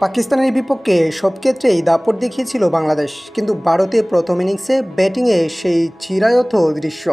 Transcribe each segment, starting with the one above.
পাকিস্তানের বিপক্ষে সব ক্ষেত্রেই দাপট দেখিয়েছিল বাংলাদেশ, কিন্তু ভারতে প্রথম ইনিংসে ব্যাটিংয়ে সেই চিরায়ত দৃশ্য।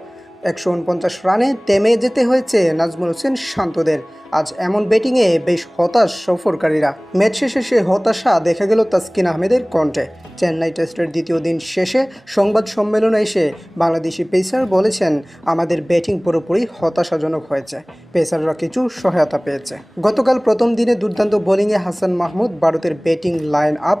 একশো উনপঞ্চাশ রানে তেমে যেতে হয়েছে নাজমুল হোসেন শান্তদের। আজ এমন ব্যাটিংয়ে বেশ হতাশ সফরকারীরা। ম্যাচ শেষে সে হতাশা দেখা গেল তাসকিন আহমেদের কণ্ঠে। চেন্নাই টেস্টের দ্বিতীয় দিন শেষে সংবাদ সম্মেলনে এসে বাংলাদেশি পেসার বলেছেন, আমাদের ব্যাটিং পুরোপুরি হতাশাজনক হয়েছে। পেসাররা কিছু সহায়তা পেয়েছে। গতকাল প্রথম দিনে দুর্দান্ত বোলিংয়ে হাসান মাহমুদ ভারতের ব্যাটিং লাইন আপ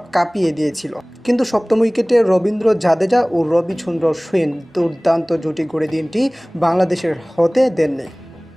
কাঁপিয়ে দিয়েছিল। কিন্তু সপ্তম উইকেটে রবীন্দ্র জাদেজা ও রবিচন্দ্র সুইন দুর্দান্ত জুটি গড়ে দিনটি বাংলাদেশের হতে দেননি।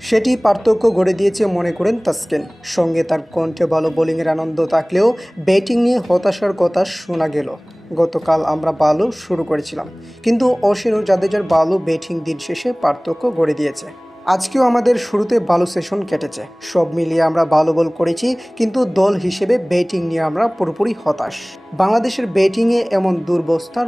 সেটি পার্থক্য গড়ে দিয়েছে মনে করেন তাসকিন। সঙ্গে তার কণ্ঠে ভালো বোলিংয়ের আনন্দ থাকলেও ব্যাটিং নিয়ে হতাশার কথা শোনা গেল। গতকাল আমরা ভালো শুরু করেছিলাম। কিন্তু অশ্বিন ও জাদেজার ভালো ব্যাটিং দিন শেষে পার্থক্য গড়ে দিয়েছে। আজকেও আমাদের শুরুতে ভালো সেশন কেটেছে। সব মিলিয়ে আমরা ভালো বল করেছি, কিন্তু দল হিসেবে ব্যাটিং নিয়ে আমরা পুরোপুরি হতাশ। বাংলাদেশের ব্যাটিংয়ে এমন দুর্বস্থার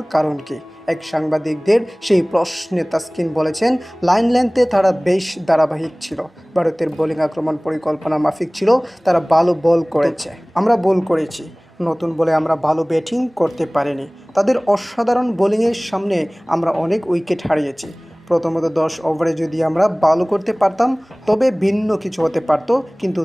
কারণ কি? এক সাংবাদিকদের সেই প্রশ্নে তাসকিন বলেছেন লাইন লেন্থে তারা বেশ ধারাবাহিক ছিল। ভারতের বোলিং আক্রমণ পরিকল্পনা মাফিক ছিল, তারা ভালো বল করেছে। আমরা বল করেছি। নতুন বলে আমরা ভালো ব্যাটিং করতে পারিনি। তাদের অসাধারণ বোলিংয়ের সামনে আমরা অনেক উইকেট হারিয়েছি। প্রথমত দশ ওভারে যদি আমরা ভালো করতে পারতাম তবে ভিন্ন কিছু হতে পারতো কিন্তু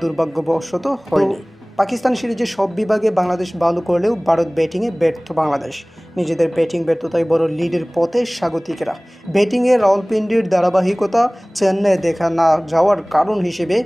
দুর্ভাগ্যবশত হয়নি। পাকিস্তান সিরিজে সব বিভাগে বাংলাদেশ ভালো করলেও ভারত ব্যাটিংয়ে ব্যর্থ বাংলাদেশ। নিজেদের ব্যাটিং ব্যর্থতায় বড় লিডের পথে স্বাগতিকেরা। ব্যাটিংয়ে রাওয়ালপিন্ডির ধারাবাহিকতা চেন্নাইয়ে দেখা না যাওয়ার কারণ হিসেবে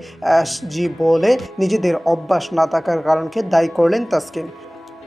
জি বলে নিজেদের অভ্যাস না থাকার কারণকে দায়ী করলেন তাসকিন।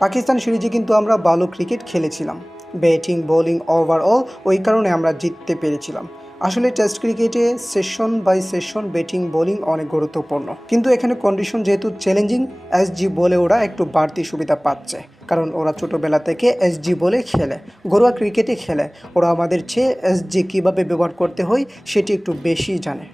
পাকিস্তান সিরিজে কিন্তু আমরা ভালো ক্রিকেট খেলেছিলাম। ব্যাটিং, বোলিং, ওভারঅল ওই কারণে আমরা জিততে পেরেছিলাম। আসলে টেস্ট ক্রিকেটে session by session batting, bowling অনেক গুরুত্বপূর্ণ। কিন্তু এখানে কন্ডিশন যেহেতু চ্যালেঞ্জিং এসজি বলে ওরা একটু বাড়তি সুবিধা পাচ্ছে। কারণ ওরা ছোটোবেলা থেকে এসজি বলে খেলে, ঘরোয়া ক্রিকেটে খেলে। ওরা আমাদের চেয়ে এসজি কীভাবে ব্যবহার করতে হয় সেটি একটু বেশি জানে।